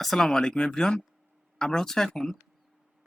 আসসালামু আলাইকুম এভরিওয়ান আমরা হচ্ছে এখন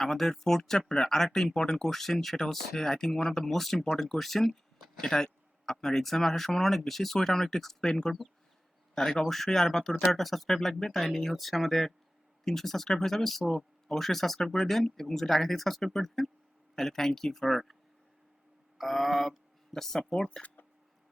আমাদের ফোর্থ চ্যাপ্টারের আর একটা ইম্পর্টেন্ট কোশ্চেন সেটা হচ্ছে I think one of the most important question এটা আপনার এক্সামে আসার সময় অনেক বেশি সো এটা আমরা একটু এক্সপ্লেন করব। তার আগে অবশ্যই আর মাত্র তেরোটা সাবস্ক্রাইব লাগবে তাহলে এই হচ্ছে আমাদের তিনশো সাবস্ক্রাইব হয়ে যাবে সো অবশ্যই সাবস্ক্রাইব করে দেন, এবং যদি আগে থেকে সাবস্ক্রাইব করে দেন তাহলে thank you for the support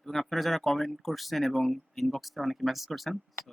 এবং আপনারা যারা কমেন্ট করছেন এবং ইনবক্সে অনেকে মেসেজ করছেন সো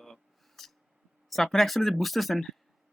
সো আপনারা অ্যাকচুয়ালি যে বুঝতেছেন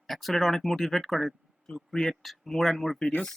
অ্যাকচুয়ালি এটা অনেক মোটিভেট করে to create more and more videos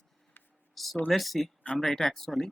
so let's see আমরা এটা অ্যাকচুয়ালি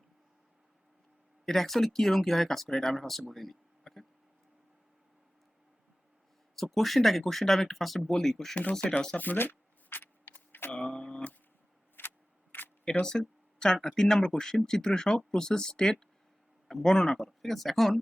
এটা অ্যাকচুয়ালি কি এবং কীভাবে কাজ করে, এটা আমরা ফার্স্টে বলে নিই ওকে সো কোশ্চেনটা কি? কোশ্চেনটা আমি একটু ফার্স্টে বলি। কোশ্চেনটা হচ্ছে, এটা হচ্ছে আপনাদের এটা হচ্ছে চার, তিন নম্বর কোশ্চেন চিত্র সহ প্রসেস স্টেট বর্ণনা করো, ঠিক আছে? এখন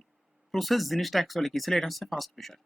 প্রসেস জিনিসটা অ্যাকচুয়ালি কি? ছিল এটা হচ্ছে ফার্স্ট বিষয়।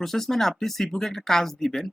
প্রসেস মানে আপনি সিপুকে একটা কাজ দিবেন।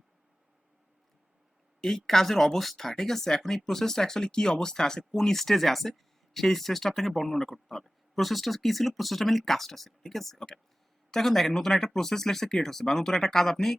এই কাজের অবস্থা, ঠিক আছে? এখন এই প্রসেসটা অ্যাকচুয়ালি কি অবস্থা আছে? কোন স্টেজে আছে? সেই স্টেজটা আপনাকে বর্ণনা করতে হবে। প্রসেসটা কি ছিল? প্রসেসটা মেনলি কাজটা ছিল, ঠিক আছে? ওকে তো এখন দেখেন, নতুন একটা প্রসেস লেটসে ক্রিয়েট হচ্ছে বা নতুন একটা কাজ আপনি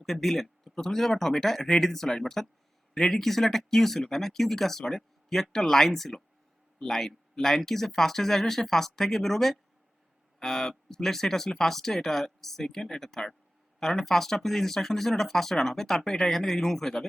ওকে দিলেন। তো প্রথমে যে ব্যাপারটা হবে, এটা রেডিতে চলে আসবে, অর্থাৎ রেডি কি ছিল? একটা কিউ ছিল, তাই না? কিউ কি কাজ করে? কি একটা লাইন ছিল। লাইন লাইন কি যে ফার্স্টে যে আসবে, সে ফার্স্ট থেকে বেরোবে লেটস এটা আসলে ফার্স্টে এটা সেকেন্ড এটা থার্ড মানে ফার্স্ট আপনি যে ইনস্ট্রাকশন দিয়েছেন, ওটা ফার্স্টে রান হবে। তারপরে এটা এখান থেকে রিমুভ হয়ে যাবে।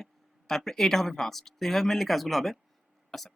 তারপরে এটা হবে ফার্স্ট তো এইভাবে মেনলি কাজগুলো হবে। আচ্ছা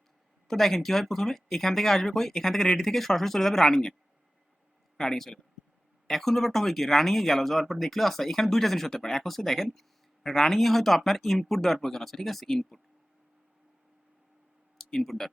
তো দেখেন কি হয় প্রথমে এখান থেকে আসবে কই? এখান থেকে রেডি থেকে সরাসরি চলে যাবে রানিংয়ে এ। রানিং চলে যাবে। এখন ব্যাপারটা হবে কি? রানিংয়ে গেল, যাওয়ার পর দেখলেও আচ্ছা এখানে দুইটা জিনিস হতে পারে। এক হচ্ছে দেখেন রানিংয়ে হয়তো আপনার ইনপুট দেওয়ার প্রয়োজন আছে, ঠিক আছে? ইনপুট ইনপুট দেওয়ার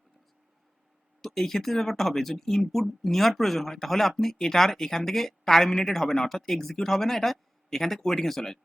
তো এই ক্ষেত্রে ব্যাপারটা হবে যদি ইনপুট নেওয়ার প্রয়োজন হয়, তাহলে আপনি এটার এখান থেকে টার্মিনেটেড হবে না, অর্থাৎ এক্সিকিউট হবে না, এটা এখান থেকে ওয়েটিং এ চলে আসবে।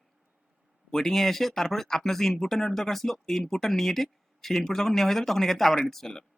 ওয়েটিং এ এসে তারপরে আপনার যে ইনপুটটা নেওয়ার দরকার ছিল, ওই ইনপুটটা নিয়ে সেই ইনপুট যখন নেওয়া হয়ে যাবে, তখন এখান থেকে আবার এডিট চলে যাবে।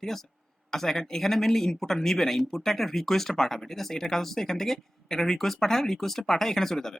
ঠিক আছে? আচ্ছা এখানে এখানে মেনলি ইনপুটটা নিবে না ইনপুটটা একটা রিকোয়েস্টে পাঠাবে, ঠিক আছে? এটার কাজ হচ্ছে এখান থেকে একটা রিকোয়েস্ট পাঠায় রিকোয়েস্টে পাঠায়, এখানে চলে যাবে।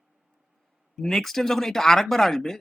নেক্সট টাইম যখন এটা আরেকবার আসবে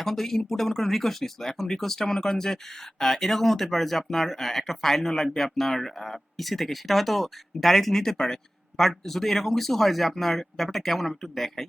এখন তো ইনপুটে মনে করেন রিকোয়েস্ট নিছিল। এখন রিকোয়েস্টটা মনে করেন যে এরকম হতে পারে যে আপনার একটা ফাইল নেওয়া লাগবে আপনার পিসি থেকে। সেটা হয়তো ডাইরেক্টলি নিতে পারে। বাট যদি এরকম কিছু হয় যে আপনার ব্যাপারটা কেমন আমি একটু দেখাই।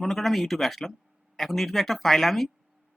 মনে করেন আমি ইউটিউবে আসলাম। এখন ইউটিউবে একটা ফাইল আমি,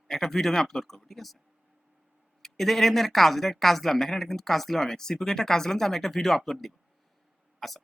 একটা ভিডিও আমি আপলোড করব, ঠিক আছে? এদের এর এদের কাজ, এটা কাজ দিলাম। দেখেন এটা কিন্তু কাজ দিলাম আমি। সিপিকে একটা কাজ দিলাম যে আমি একটা ভিডিও আপলোড দিব। আচ্ছা।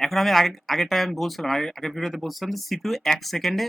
এখন আমি আগে আগের টাইম বলছিলাম, আগে, আগের ভিডিওতে বলছিলাম যে সিপিইউ এক সেকেন্ডে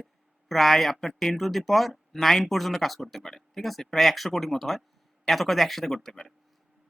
প্রায় আপনার ten to the power nine পর্যন্ত কাজ করতে পারে, ঠিক আছে? প্রায় একশো কোটি মতো হয়, এত কাজ একসাথে করতে পারে।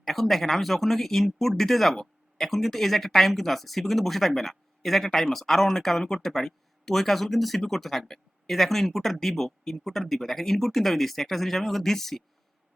এখন দেখেন, আমি যখন নাকি ইনপুট দিতে যাব, এখন কিন্তু এই যে একটা টাইম কিন্তু আছে সিপি কিন্তু বসে থাকবে না, এই যে একটা টাইম আছে, আরও অনেক কাজ আমি করতে পারি, তো ওই কাজগুলো কিন্তু সিপি করতে থাকবে। এই যে এখন ইনপুটটা দিব ইনপুটটা দিব, দেখেন ইনপুট কিন্তু আমি দিচ্ছি, একটা জিনিস আমি ওকে দিচ্ছি,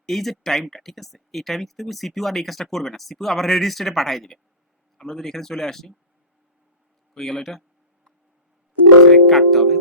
এই যে টাইমটা ঠিক আছে? এই টাইমে কিন্তু সিপিউ আর এই কাজটা করবে না সিপিইউ আবার রেডি স্টেটে পাঠিয়ে দিবে। আমরা যদি এখানে চলে আসি হয়ে গেল এটা। কাটতে হবে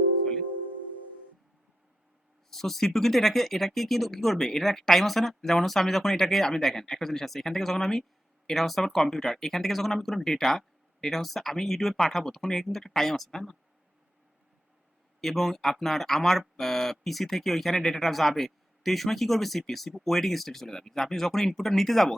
সো সিপিইউ কিন্তু এটাকে এটাকে কিন্তু কি করবে? এটা একটা টাইম আছে না? যেমন হচ্ছে আমি যখন এটাকে আমি দেখেন, একটা জিনিস আছে। এখান থেকে যখন আমি, এটা হচ্ছে আমার কম্পিউটার এখান থেকে যখন আমি কোনো ডেটা হচ্ছে আমি ইউটিউবে পাঠাবো, তখন এর কিন্তু একটা টাইম আছে, তাই না? এবং আপনার, আমার পিসি থেকে ওইখানে ডেটাটা যাবে। তো এই সময় কি করবে সিপিইউ সিপিইউ ওয়েটিং স্টেটে চলে যাবে। আপনি যখন ইনপুটটা নিতে যাব,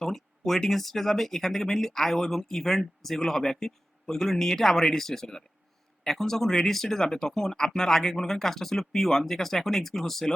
তখন ওয়েটিং স্টেটে যাবে। এখান থেকে মেনলি আইও এবং ইভেন্ট যেগুলো হবে আর কি ওইগুলো নিয়ে এটে আবার রেডি স্টেটে চলে যাবে। এখন যখন রেডি স্টেটে যাবে, তখন আপনার আগে কোনো কোনো কাজটা ছিল পি ওয়ান যে কাজটা এখন এক্সিকিউট হচ্ছিল,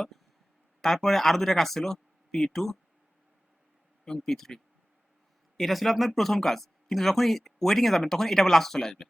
তারপরে আরও দুটা কাজ ছিল পি টু এবং পি থ্রি এটা ছিল আপনার প্রথম কাজ। কিন্তু যখন ওয়েটিং এ যাবেন, তখন এটা লাস্ট চলে আসবে।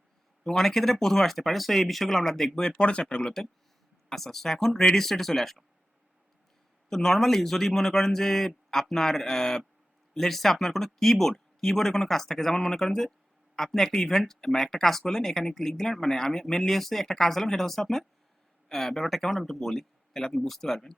এবং অনেক ক্ষেত্রে প্রথমে আসতে পারে সো এই বিষয়গুলো আমরা দেখব এর পরের চ্যাপ্টারগুলোতে আচ্ছা সো এখন রেডি স্টেটে চলে আসলো তো নর্মালি যদি মনে করেন যে আপনার লেটসে আপনার কোনো কিবোর্ড কিবোর্ডে কোনো কাজ থাকে, যেমন মনে করেন যে আপনি একটা ইভেন্ট মানে একটা কাজ করলেন, এখানে ক্লিক দিলেন মানে আমি মেনলি হচ্ছে একটা কাজ দিলাম সেটা হচ্ছে আপনার ব্যাপারটা কেমন আমি একটু বলি, তাহলে আপনি বুঝতে পারবেন।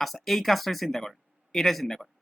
আচ্ছা এই কাজটাই চিন্তা করেন, এটাই চিন্তা করেন।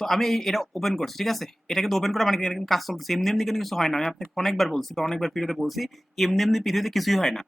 তো আমি এটা ওপেন করছি, ঠিক আছে? এটা কিন্তু ওপেন করা মানে কিন্তু কাজ চলতেছে, এমনি এমনি কিন্তু কিছু হয় না। আমি আপনাকে অনেকবার বলছি, বা অনেকবার ভিডিওতে বলছি, এমনি এমনি পৃথিবীতে কিছুই হয় না।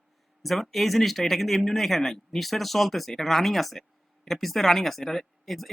যেমন এই জিনিসটা, এটা কিন্তু এমনি এমনি এখানে নাই। নিশ্চয়ই এটা চলতেছে, এটা রানিং আছে, এটা পিছনে রানিং আছে, এটা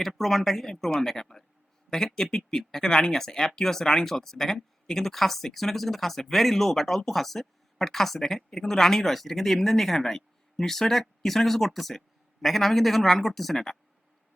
এটা প্রমাণটা কি? প্রমাণ দেখে আপনাদের। দেখেন এপিক পিন দেখেন রানিং আছে অ্যাপ কি আছে রানিং চলতেছে। দেখেন এ কিন্তু খাচ্ছে কিছু না কিছু কিন্তু খাচ্ছে ভেরি লো বাট অল্প খাচ্ছে বাট খাচ্ছে দেখেন এটা কিন্তু রানিং রয়েছে, এটা কিন্তু এমনি এখানে নাই নিশ্চয়ই এটা কিছু না কিছু করতেছে। দেখেন, আমি কিন্তু এখন রান করতেছি না এটা।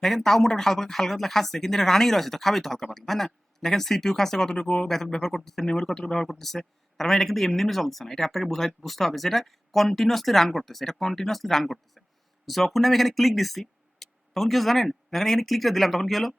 দেখেন, তাও মোটামুটি হালকা হালকা পাতলা খাচ্ছে কিন্তু এটা রানিং রয়েছে, তো খাবেই তো হালকা পাতলা, তাই না? দেখেন সিপিউ খাচ্ছে কতটুকু ব্যব- ব্যবহার করতেছে মেমোরি কতটুকু ব্যবহার করতেছে, তার মানে এটা কিন্তু এমনি এমনি চলতেছে না। এটা আপনাকে বোঝাই বুঝতে হবে যে এটা কন্টিনিউয়াসলি রান করতেছে, এটা কন্টিনিউয়াসলি রান করতেছে। যখন আমি এখানে ক্লিক দিচ্ছি, তখন কি জানেন? দেখেন, এখানে ক্লিকটা দিলাম, তখন কি হলো?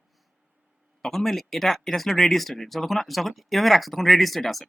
তখন মেলে এটা এটা ছিল রেডি স্টেট যখন যখন এভাবে রাখছে, তখন রেডি স্টেট আছে।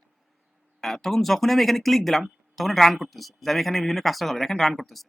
তখন যখন আমি এখানে ক্লিক দিলাম, তখন রান করতেছে যে আমি এখানে বিভিন্ন কাজটা হবে। দেখেন রান করতেছে।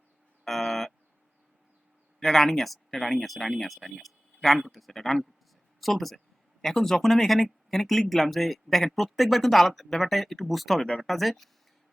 এটা রানিং আছে, এটা রানিং আছে রানিং আছে রানিং আছে। রান করতেছে, এটা রান করতেছে। চলতেছে। এখন যখন আমি এখানে এখানে ক্লিক দিলাম যে, দেখেন, প্রত্যেকবার কিন্তু আলাদা, ব্যাপারটা একটু বুঝতে হবে ব্যাপারটা যে,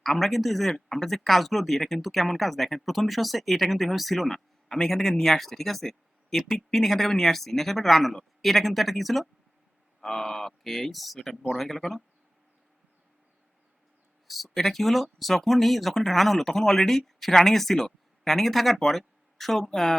আমরা কিন্তু এই যে, আমরা যে কাজগুলো দিই, এটা কিন্তু কেমন কাজ? দেখেন, প্রথম বিষয় হচ্ছে এটা কিন্তু এভাবে ছিল না। আমি এখান থেকে নিয়ে আসছি, ঠিক আছে? এপিক পিন এখান থেকে আমি নিয়ে আসছি। নেক্সট রান হলো। এটা কিন্তু একটা কি ছিল? ওকে এটা বড় হয়ে গেল কেন? এটা কি হলো? যখনই, যখন রান হলো, তখন অলরেডি সে রানিং এ ছিল। রানিং এ থাকার পরে সো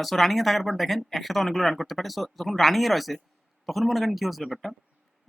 সো রানিং এ থাকার পর দেখেন, একসাথে অনেকগুলো রান করতে পারে। সো যখন রানিং এ রয়েছে, তখন মনে করেন কি হচ্ছে ব্যাপারটা?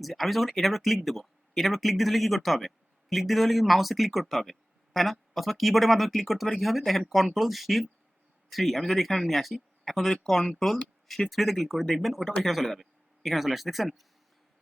যে আমি যখন এটার উপর ক্লিক দেবো এটার উপর ক্লিক দিতে হলে কি করতে হবে? ক্লিক দিতে হলে কি মাউসে ক্লিক করতে হবে? তাই না? অথবা কিবোর্ডের মাধ্যমে ক্লিক করতে পারে কি হবে? দেখেন কন্ট্রোল শিফট থ্রি আমি যদি এখানে নিয়ে আসি এখন যদি কন্ট্রোল শিফট থ্রিতে ক্লিক করে দেখবেন, ওটা ওইখানে চলে যাবে। এখানে চলে আসছে, দেখছেন?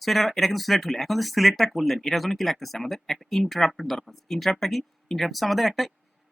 সো এটা এটা কিন্তু সিলেক্ট হলো। এখন যে সিলেক্টটা করলেন, এটার জন্য কি লাগতেছে? আমাদের একটা ইন্টারাপ্টের দরকার ইন্টারাপ্টটা কি? ইন্টারাপ্ট আমাদের একটা,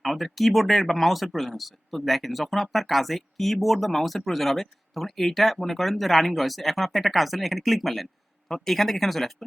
আমাদের কিবোর্ডের বা মাউসের প্রয়োজন হচ্ছে। তো দেখেন, যখন আপনার কাজে কিবোর্ড বা মাউসের প্রয়োজন হবে, তখন এইটা মনে করেন যে রানিং রয়েছে। এখন আপনি একটা কাজ দিলেন, এখানে ক্লিক মারলেন। তখন এখান থেকে এখানে চলে আসবে।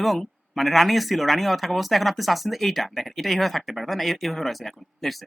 এবং মানে রানিং ছিল রানিং থাকা অবস্থা এখন আপনি চাচ্ছেন যে এইটা, দেখেন, এটা এইভাবে থাকতে পারে, তাই না? এইভাবে রয়েছে এখন লেটসে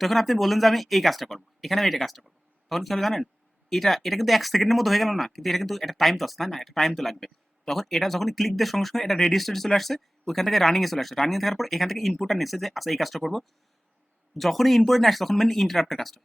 তো এখন আপনি বললেন যে আমি এই কাজটা করব, এখানে আমি এটা কাজটা করব। তখন কি হবে জানেন? এটা এটা কিন্তু এক সেকেন্ডের মধ্যে হয়ে গেল না, কিন্তু এটা কিন্তু একটা টাইম তো তাই না? একটা টাইম তো লাগবে। তখন এটা যখন ক্লিক দিয়ে সঙ্গে সঙ্গে এটা রেডি স্টেটে চলে আসছে, ওইখান থেকে রানিং এ চলে আসছে। রানিং থাকার পর এখান থেকে ইনপুটটা নিচ্ছে যে আচ্ছা এই কাজটা করব। যখনই ইনপুট নিয়ে আসছে তখন মানে ইন্টারাপ্টের কাজটা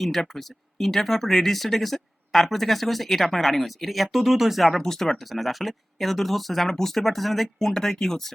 ইন্টারাপ্ট হয়েছে। ইন্টারাপ্ট হওয়ার পর রেডি স্টেটে গেছে, তারপরে যে কাজটা হয়েছে এটা আপনার রানিং হয়েছে। এটা এত দ্রুত হয়েছে আমরা বুঝতে পারতেছি না যে আসলে এত দ্রুত হচ্ছে যে আমরা বুঝতে পারতেছি না যে কোনটা থেকে কি হচ্ছে।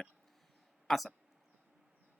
আচ্ছা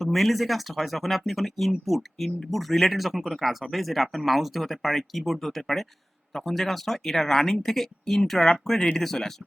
তো মেনলি যে কাজটা হয়, যখন আপনি কোনো ইনপুট ইনপুট রিলেটেড যখন কোনো কাজ হবে, যেটা আপনার মাউস দিয়ে হতে পারে কিবোর্ড দিয়ে হতে পারে, তখন যে কাজটা হয়, এটা রানিং থেকে ইন্টারাপ্ট করে রেডিতে চলে আসে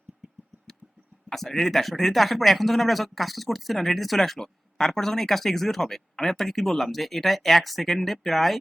আচ্ছা রেডিতে আসলো। রেডিতে আসার পর এখন যখন আমরা কাজটা করতেছি না রেডিতে চলে আসলো, তারপর যখন এই কাজটা এক্সিকিউট হবে, আমি আপনাকে কি বললাম যে, এটা এক সেকেন্ডে প্রায়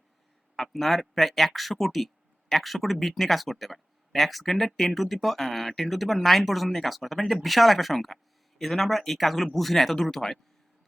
আপনার প্রায় একশো কোটি একশো কোটি বিট নিয়ে কাজ করতে পারে। এক সেকেন্ডে ten to the ten to the nine পর্যন্ত নিয়ে কাজ করতে তার মানে এটা বিশাল একটা সংখ্যা। এই জন্য আমরা এই কাজগুলো বুঝি না, এত দ্রুত হয়।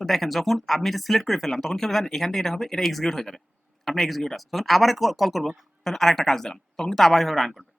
তো দেখেন, যখন আমি এটা সিলেক্ট করে ফেললাম, তখন কি হবে জানেন? এখান থেকে এটা হবে, এটা এক্সিকিউট হয়ে যাবে। আপনার এক্সিকিউট আছে। তখন আবার কল করব, তখন আরেকটা কাজ দিলাম, তখন কিন্তু আবার এভাবে রান করবে।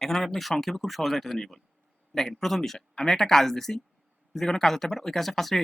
এখন আমি আপনি সংক্ষেপে খুব সহজে একটা জিনিস বলি। দেখেন, প্রথম বিষয়, আমি একটা কাজ দিছি, যে কোনো কাজ হতে পারে, ওই কাজটা ফার্স্টে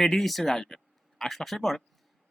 রেডি স্টেজে আসবে। আসলে আসার পর,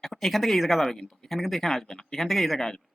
এখন এখান থেকে এই জায়গা যাবে কিন্তু, এখানে কিন্তু এখানে আসবে না, এখান থেকে এই জায়গায় আসবে।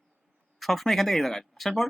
সবসময় এখান থেকে এই জায়গায় আসবে। আসার পর,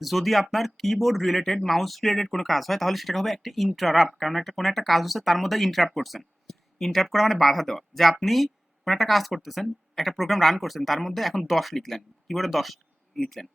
যদি আপনার কিবোর্ড রিলেটেড মাউস রিলেটেড কোনো কাজ হয়, তাহলে সেটা হবে একটা ইন্টারাপ্ট কারণ একটা, কোনো একটা কাজ হচ্ছে তার মধ্যে ইন্টারাপ্ট করছেন। ইন্টারাপ্ট করা মানে বাধা দেওয়া। যে আপনি কোনো একটা কাজ করতেছেন, একটা প্রোগ্রাম রান করছেন, তার মধ্যে এখন দশ লিখলেন। কিবোর্ডে দশ লিখলেন।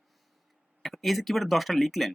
এখন এই যে কিবোর্ডে দশটা লিখলেন,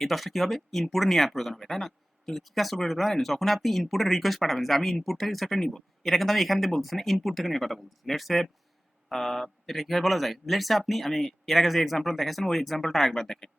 এই দশটা কি হবে? ইনপুটে নেওয়ার প্রয়োজন হবে, তাই না? তো কি কাজটা করে জানেন যখন আপনি ইনপুটের রিকোয়েস্ট পাঠাবেন যে আমি ইনপুট থেকে কিছু একটা নিব, এটা কিন্তু আমি এখান থেকে বলতেছি না ইনপুট থেকে নিয়ে কথা বলতেছি। লেটস সে এটা কীভাবে বলা যায়? লেটস সে আপনি, আমি এর আগে যে এক্সাম্পল দেখেছেন ওই এক্সাম্পলটা একবার দেখেন।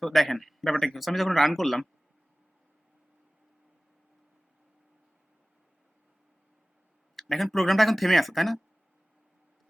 তো দেখেন, ব্যাপারটা কি হচ্ছে? আমি যখন রান করলাম দেখেন প্রোগ্রামটা এখন থেমে আছে তাই না?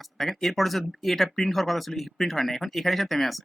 আচ্ছা, দেখেন এরপরে যে এটা প্রিন্ট হওয়ার কথা ছিল প্রিন্ট হয় না এখন এখানে এসে থেমে আছে।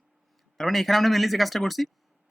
তার মানে এখানে আমরা মেনলি যে কাজটা করছি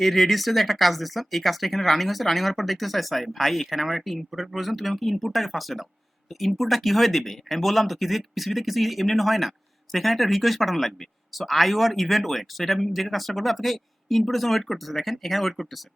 এই রেডিস্টারে একটা কাজ দিছিলাম এই কাজটা এখানে রানিং হয়েছে রানিং হওয়ার পর দেখতে চাই সাই ভাই এখানে আমার একটা ইনপুটের প্রয়োজন তুমি আমাকে ইনপুটটাকে ফার্স্টে দাও। তো ইনপুটটা কীভাবে দেবে? আমি বললাম তো কিছু পৃথিবীতে কিছু এমনি হয় না সেখানে একটা রিকোয়েস্ট পাঠানো লাগবে। So I war event wait so এটা যে কাজটা করবে আপনাকে ইনপুটের জন্য ওয়েট করতেছে দেখেন এখানে ওয়েট করতেছে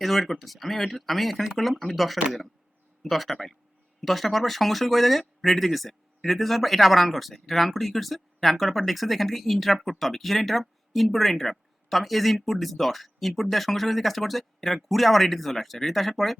এই ওয়েট করতেছে। আমি ওয়েট আমি এখানে কি করলাম আমি দশটা দিয়ে দিলাম দশটা পাইলাম। দশটা পর সঙ্গে সঙ্গে ওই জায়গায় রেডিতে গেছে। রেডিতে যাওয়ার পর এটা আবার রান করছে। এটা রান করে কি করছে? রান করার পর দেখছে যে এখান থেকে ইন্টারাপ্ট করতে হবে। কিসের ইন্টারাপ্ট ইনপুটের ইন্টারাপ্ট তো আমি যে ইনপুট দিচ্ছি দশ। ইনপুট দেওয়ার সঙ্গে সঙ্গে যে কাজটা করছে, এটা ঘুরে আবার রেডিতে চলে আসছে। রেডিতে আসার পরে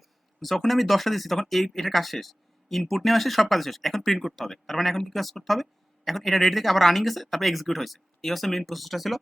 যখন আমি দশটা দিচ্ছি তখন এই এটার কাজ শেষ। ইনপুট নেওয়া শেষ, সব কাজ শেষ। এখন প্রিন্ট করতে হবে। তার মানে এখন কি কাজ করতে হবে? এখন এটা রেডি থেকে আবার রানিং গেছে, তারপরে এক্সিকিউট হয়েছে। এই হচ্ছে মেইন প্রসেসটা ছিল।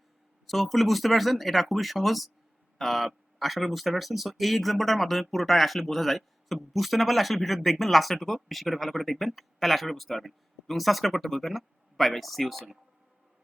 সো হোপফুলি বুঝতে পারছেন, এটা খুবই সহজ। আশা করি বুঝতে পারছেন। সো এই এক্সাম্পলটার মাধ্যমে পুরোটাই আসলে বোঝা যায়। তো বুঝতে না পারলে আসলে ভিডিও দেখবেন লাস্টের টুকু বেশি করে ভালো করে দেখবেন, তাহলে আসলে বুঝতে পারবেন। এবং সাবস্ক্রাইব করতে বলবেন না। Bye bye see you soon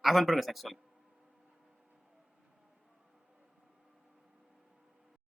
আজান প্রোগ্রেস অ্যাকচুয়ালি